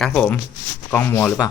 ครับผมกล้องมัวหรือเปล่า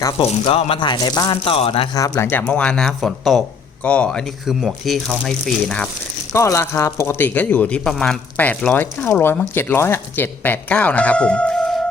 ครับผมก็มาถ่ายในบ้านต่อนะครับ หลังจากเมื่อวานนะฝนตกก็อันนี้คือหมวกที่เขาให้ฟรีนะครับ ก็ราคาปกติก็อยู่ที่ประมาณ 800 900มั้ง700อะ7 8 9 นะครับผม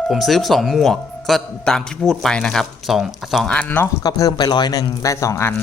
ผมซื้อ 2 หมวกก็ตามที่พูดไปนะครับ2 2อันเนาะก็เพิ่มไปร้อยหนึ่งได้ 2 อัน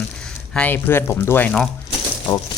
ให้เพื่อนผมด้วยเนาะโอเค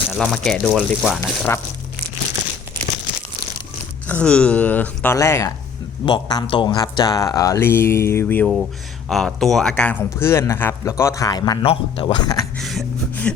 เดี๋ยวเรามาแกะดูดีกว่านะครับก็คือตอนแรกอะ่ะ บอกตามตรงครับจะรีวิวตัวอาการของเพื่อนนะครับ แล้วก็ถ่ายมันเนาะแต่ว่า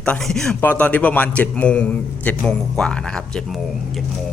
ตอนนี้พอตอนนี้ประมาณ7จ็ดโมงเจ็ดโมงกว่าๆนะครับ7จ็ดโมงเจ็ดโมง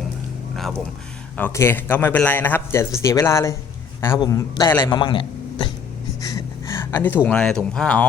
นะครับผมโอเค ก็ไม่เป็นไรนะครับจะเสียเวลาเลยนะครับ ผมได้อะไรมาบ้างเนี่ย อันนี้ถุงอะไรถุงผ้าอ๋อ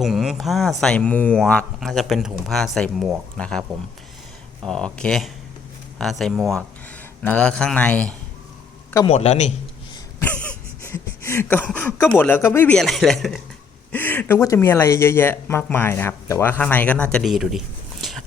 ถุงผ้าใส่หมวก น่าจะเป็นถุงผ้าใส่หมวกนะครับ ผมอ๋อโอเคผ้าใส่หมวก แล้วก็ข้างใน ก็หมดแล้วนี่ ก็ก็หมดแล้วก็ไม่มีอะไรเลยนึกว่าจะมีอะไรเยอะแยะมากมายนะครับ แต่ว่าข้างในก็น่าจะดีดูดิ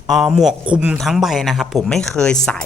อ๋อหมวกคุมทั้งใบนะครับ ผมไม่เคยใส่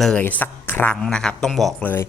เลยสักครั้งนะครับ ต้องบอกเลย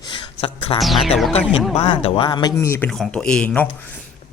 สักครั้งนะแต่ว่าก็เห็นบ้างแต่ว่าไม่มีเป็นของตัวเองเนาะ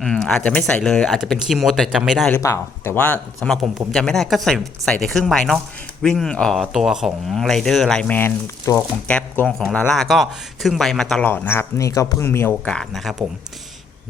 อืมอาจจะไม่ใส่เลยอาจจะเป็นคีโมแต่จำไม่ได้หรือเปล่า แต่ว่าสำหรับผมผมจำไม่ได้ก็ใส่ใส่แต่ครึ่งใบเนาะวิ่งเอ่อตัวของไรเดอร์ไลแมนตัวของแก๊ปตัวของลาล่าก็ครึ่งใบมาตลอดนะครับ นี่ก็เพิ่งมีโอกาสนะครับผม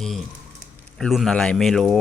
นี่รุ่นอะไรไม่รู้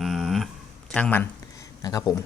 อืมช่างมันนะครับผม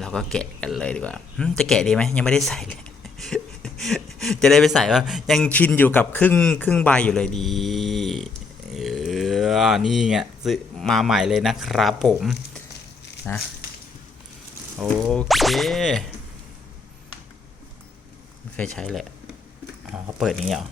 เราก็แกะกันเลยดีกว่าจะแกะดีไหมยังไม่ได้ใส่เลย จะได้ไปใส่ว่ายังชินอยู่กับครึ่งครึ่งใบอยู่เลยดี อนี่ไงซื้อมาใหม่เลยนะครับผมนะโอเคไม่เคยใช้เลยอ๋อเขาเปิดนี้เหรอ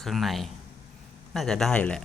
ข้างใน น่าจะได้อยู่แหละ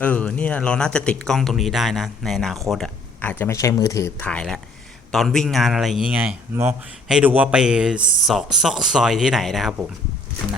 เออเนี่ยเราน่าจะติดกล้องตรงนี้ได้นะ ในอนาคตอะ อาจจะไม่ใช่มือถือถ่ายแล้วตอนวิ่งงานอะไรอย่างงี้ไงเนาะให้ดูว่าไปซอกซอกซอยที่ไหนนะครับผม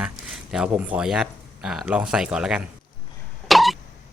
นะเดี๋ยวผมขออนุญาตลองใส่ก่อนแล้วกัน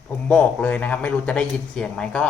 ผมบอกเลยนะครับ ไม่รู้จะได้ยินเสียงไหมก็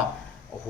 โอ้โห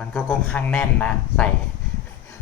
มันก็ค่อนข้างแน่นนะใส่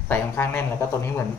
ใส่ค่อนข้างแน่นแล้วก็ตัวนี้เหมือน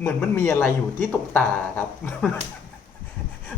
เหมือนมันมีอะไรอยู่ที่ตรงตาครับ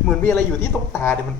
เหมือนมีอะไรอยู่ที่ตรงตาเนี่ยมัน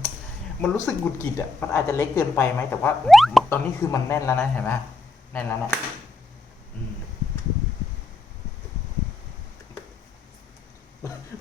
มันรู้สึกหงุดหงิดอะมันอาจจะเล็กเกินไปไหมแต่ว่า ตอนนี้คือมันแน่นแล้วนะเห็นไหมแน่นแล้วนะ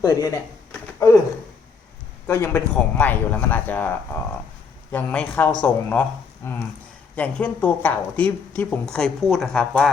เปิดกันเนี่ย เออ ก็ยังเป็นของใหม่อยู่แล้วมันอาจจะเออยังไม่เข้าทรงเนาะอืม อย่างเช่นตัวเก่าที่ที่ผมเคยพูดนะครับว่า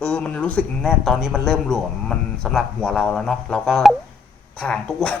เออมันรู้สึกแน่นตอนนี้มันเริ่มหลวมมันสำหรับหัวเราแล้วเนาะเราก็ถ่างทุกวัน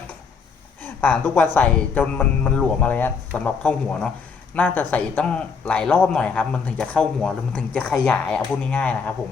ถ่างทุกวันใส่จนมันมันหลวมอะไรเงี้ยสำหรับเข้าหัวเนาะน่าจะใส่ต้องหลายรอบหน่อยครับ มันถึงจะเข้าหัวหรือมันถึงจะขยายเอาพูดง่ายๆนะครับผม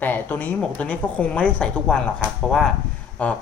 แต่ตัวนี้หมวกตัวนี้ก็คงไม่ได้ใส่ทุกวันหรอกครับ เพราะว่า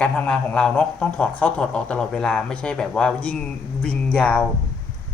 การทำงานของเราเนาะต้องถอดเข้าถอดออกตลอดเวลาไม่ใช่แบบว่ายิ่งวิ่งยาว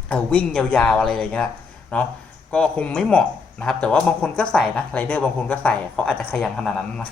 เออวิ่งยาวๆอะไรอย่างเงี้ยเนาะก็คงไม่เหมาะนะครับ แต่ว่าบางคนก็ใส่นะไรเดอร์บางคนก็ใส่เขาอาจจะขยันขนาดนั้นนะ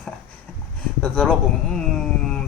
แต่สำหรับผม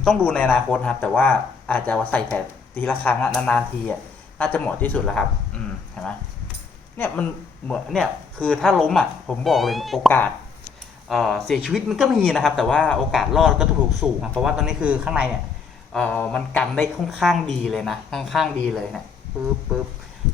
ต้องดูในอนาคตครับ แต่ว่าอาจจะว่าใส่แต่ทีละครั้งนานๆทีอะน่าจะเหมาะที่สุดแล้วครับ อืมเห็นไหมเนี่ยมันเหมือนเนี่ยคือถ้าล้มอะ ผมบอกเลยโอกาส เสียชีวิตมันก็มีนะครับ แต่ว่าโอกาสรอดก็ถูกสูง เพราะว่าตอนนี้คือข้างในเนี่ยมันกันได้ค่อนข้างดีเลยนะค่อนข้างดีเลยเนี่ยปึ๊บปึ๊บ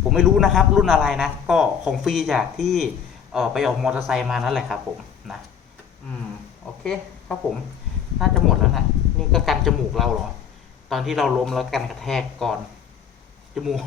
ผมไม่รู้นะครับ รุ่นอะไรนะ ก็ของฟรีจากที่ไปออกมอเตอร์ไซค์มานั่นแหละครับผมนะอืมโอเคครับผมน่าจะหมดแล้วนะนี่ก็กันจมูกเราเหรอ ตอนที่เราล้มแล้วกันกระแทกก่อนจมูก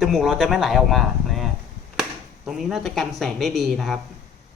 จมูกเราจะไม่ไหลออกมาเนี่ยตรงนี้น่าจะกันแสงได้ดีนะครับ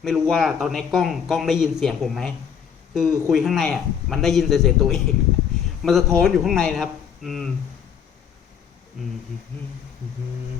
ไม่รู้ว่าตอนนี้กล้องกล้องได้ยินเสียงผมไหมคือคุยข้างในอะ มันได้ยินเสียงตัวเอง มันสะท้อนอยู่ข้างในนะครับ อืมอืม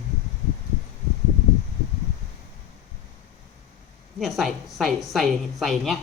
เนี่ยใส่ใส่ใส่ใส่อย่างเงี้ย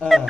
เออ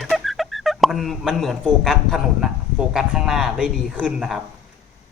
มันมันเหมือนโฟกัสถนนอะโฟกัสข้างหน้าได้ดีขึ้นนะครับ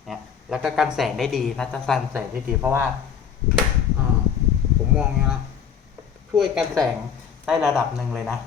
เนี่ย แล้วก็กันแสงได้ดีนะจะสั่นแสงได้ดี เพราะว่า อ่า ผมมองอย่างนี้นะ ช่วยกันแสงได้ระดับหนึ่งเลยนะ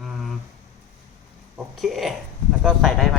อืม โอเค แล้วก็ใส่ได้ไหม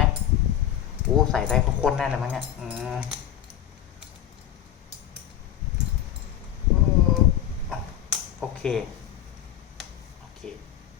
โอ้ใส่ได้โคตรแน่เลยมั้งเนี่ยอืมโอเค โอเค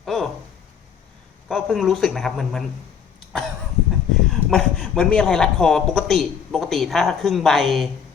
เออ ก็เพิ่งรู้สึกนะครับ เหมือนเหมือนมันเหมันมีอะไรรัดคอปกติ ปกติถ้าครึ่งใบ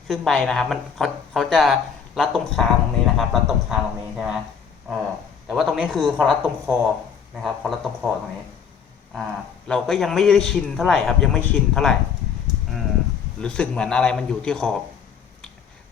ครึ่งใบนะครับ มันเขาเขาจะรัดตรงคางตรงนี้นะครับ รัดตรงคางตรงนี้ใช่ไหม อแต่ว่าตรงนี้คือเขารัดตรงคอนะครับเขารัดตรงคอตรงนี้อ่าเราก็ยังไม่ได้ชินเท่าไหร่ครับ ยังไม่ชินเท่าไหร่อืมรู้สึกเหมือนอะไรมันอยู่ที่คอ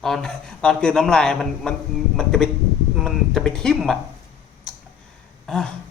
ตอนตอนกลืนน้ำลายมันมันมันจะไปมันจะไปทิ่มอะ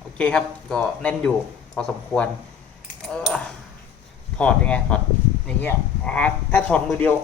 โอเคครับ ก็แน่นอยู่พอสมควรถอดยังไงถอดอย่างเงี้ยถ้าถอดมือเดียว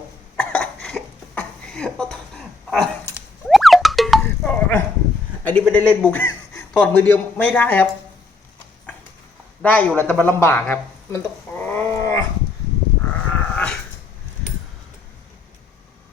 นนี้ไม่ได้เล่นบุกถอดมือเดียวไม่ได้ครับ ได้อยู่แหละแต่มันลำบากครับ มันต้องอ๋ออ่า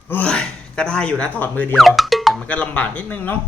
โอ้ยก็ได้อยู่นะถอดมือเดียว แต่มันก็ลำบากนิดนึงเนาะ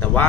แต่ว่า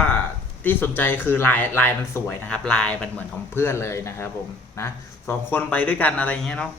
ที่สนใจคือลายลายมันสวยนะครับ ลายมันเหมือนของเพื่อนเลยนะครับ ผมนะสองคนไปด้วยกันอะไรเงี้ยเนาะ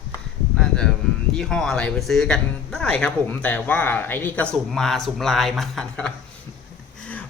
น่าจะยี่ห้ออะไรไปซื้อกันได้ครับ ผมแต่ว่าไอ้นี่กระสุ่มมาสุ่มลายมานะครับ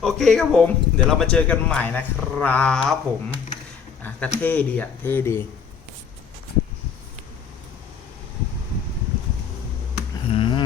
โอเคครับผม เดี๋ยวเรามาเจอกันใหม่นะครับผมอะก็เท่ดีอะ เท่ดี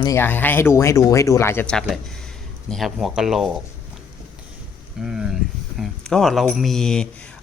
นี่อะให้ให้ดูให้ดูให้ดูลายชัดๆเลย นี่ครับ หัวกะโหลก อืมก็เรามี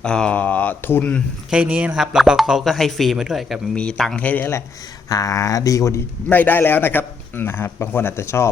เอ่อทุนแค่นี้นะครับ แล้วก็เขาก็ให้ฟรีมาด้วยกับมีตังค์แค่นี้แหละ หาดีกว่านี้ไม่ได้แล้วนะครับนะครับบางคนอาจจะชอบ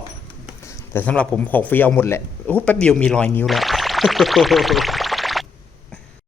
แต่สำหรับผมของฟรีเอาหมดแหละโอ้แป๊บเดียวมีรอยนิ้วแล้ว